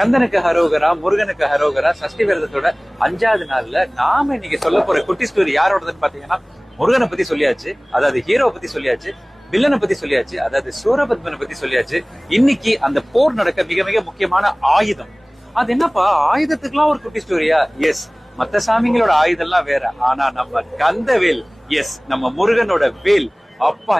கந்தனுக்கு ஹரோகரா முருகனுக்கு ஹரோகரா சஷ்டி விரதத்தோட அஞ்சாவது நாள்ல நாம இன்னைக்கு சொல்ல போற குட்டி ஸ்டோரி யாரோடதுன்னு பாத்தீங்கன்னா முருகனை பத்தி சொல்லியாச்சு அதாவது ஹீரோவை பத்தி சொல்லியாச்சு வில்லனை பத்தி சொல்லியாச்சு அதாவது சூரபத்மனை பத்தி சொல்லியாச்சு. இன்னைக்கு அந்த போர் நடக்க மிக மிக முக்கியமான ஆயுதம். அது என்னப்பா ஆயுதத்துக்குலாம் ஒரு குட்டி ஸ்டோரியா எஸ் மத்த சாமிங்களோட ஆயுதம்லாம் வேற. ஆனா நம்ம கந்தவேல் எஸ் நம்ம முருகனோட வேல். அப்பா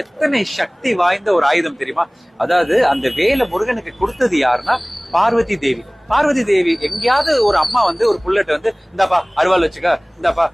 எத்தனை சக்தி வாய்ந்த ஒரு ஆயுதம் தெரியுமா? அதாவது அந்த வேலை முருகனுக்கு கொடுத்தது யாருன்னா பார்வதி தேவி பார்வதி தேவி எங்கேயாவது ஒரு அம்மா வந்து ஒரு புல்லட் வந்து இந்தாப்பா அருவாள் வச்சுக்கோ இந்தாப்பா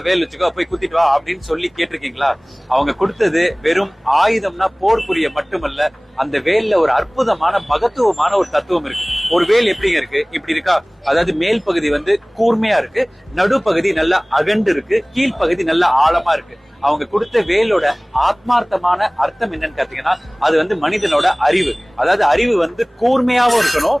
வேல் வச்சுக்கோ போய் குத்திட்டு வா அப்படின்னு சொல்லி கேட்டிருக்கீங்களா? அவங்க கொடுத்தது வெறும் ஆயுதம்னா போர் புரிய மட்டுமல்ல அந்த வேல்ல ஒரு அற்புதமான மகத்துவமான ஒரு தத்துவம் இருக்கு. ஒரு வேல் எப்படிங்க இருக்கு? இப்படி இருக்கா? அதாவது மேல் பகுதி வந்து கூர்மையா இருக்கு நடுப்பகுதி நல்லா அகண்டு இருக்கு கீழ்ப்பகுதி நல்லா ஆழமா இருக்கு. அவங்க கொடுத்த வேலோட ஆத்மார்த்தமான அர்த்தம் என்னன்னு பாத்தீங்கன்னா அது வந்து மனிதனோட அறிவு. அதாவது அறிவு வந்து கூர்மையாவும் இருக்கணும்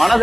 மனத